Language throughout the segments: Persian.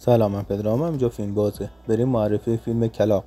سلام من پدرام اینجا فیلم بازه. بریم معرفی فیلم کلاغ.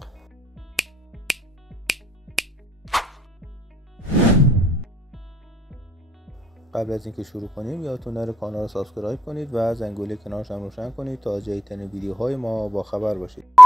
قبل از اینکه شروع کنیم یادتون نره کانال رو subscribe کنید و زنگوله کنارش هم روشن کنید تا جدیدترین ویدیوهای ما با خبر باشید.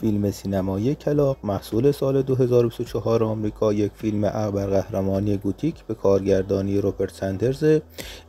فیلم سینمایی کلاغ محصول سال 2024 آمریکا یک فیلم ابرقهرمانی گوتیک به کارگردانی روپرت سندرز.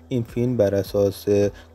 این فیلم بر اساس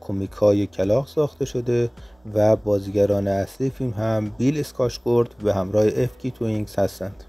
کمیک های کلاق ساخته شده و بازیگران اصلی فیلم هم بیل اسکاشگورد به همراه افکی توینگز هستند.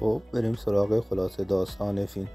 خب بریم سراغ خلاصه داستان فیلم.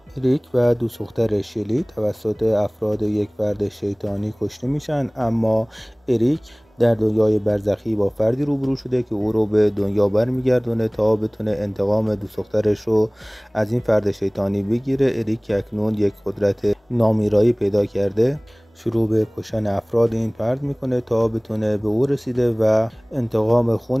ریک و دو دختر شلی توسط افراد یک فرد شیطانی کشته میشن اما اریک در دنیای برزخی با فردی روبرو شده که او رو به دنیا برمیگردونه تا بتونه انتقام دو دخترش رو از این فرد شیطانی بگیره. اریک که اکنون یک قدرت نامیرایی پیدا کرده. شروع به کشن افراد این فرد می‌کنه تا بتونه به او رسیده و انتقام خون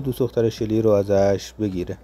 دو دختر شلی رو ازش بگیره.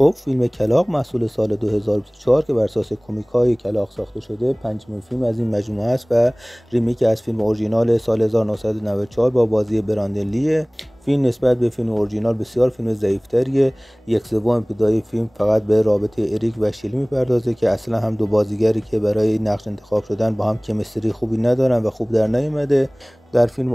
خب فیلم کلاق محصول سال 2024 که بر اساس کمیک های کلاق ساخته شده پنجمین فیلم از این مجموعه است و ریمیک از فیلم اورجینال سال 1994 با بازی براندن فیلم نسبت به فیلم اورجینال بسیار فیلم ضعیفتریه. یک سوم ابتدای فیلم فقط به رابطه اریک و شیلی می‌پردازه که اصلا هم دو بازیگری که برای نقش انتخاب شدن با هم کمستری خوبی ندارن و خوب در نیومده. در فیلم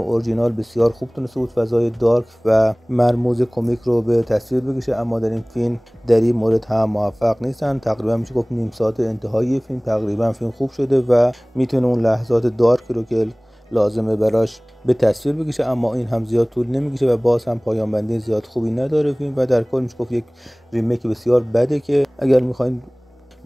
اورجینال بسیار خوب تونسته بود فضای دارک و مرموز کمیک رو به تصویر بکشه اما در این فیلم در این مورد هم موفق نیستن. تقریبا میشه گفت نیم ساعت انتهایی فیلم تقریبا فیلم خوب شده و می‌تونه اون لحظات دارک رو که لازمه براش به تصویر بکشه اما این هم زیاد طول نمی‌کشه و باز هم پایان بندی زیاد خوبی نداره. فیلم و در کل میشه گفت یک remake بسیار بده که اگر می‌خواین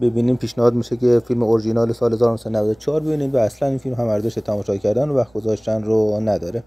ببینیم پیشنهاد میشه که فیلم اورجینال سال 1994 ببینید و اصلا این فیلم هم ارزش تماشا کردن و وقت گذاشتن رو نداره.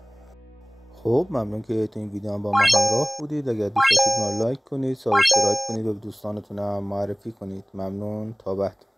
خب ممنون که تو این ویدیو هم با ما همراه بودید. اگر دوست داشتید ما like کنید subscribe کنید و به دوستانتون هم معرفی کنید. ممنون. تا بعد.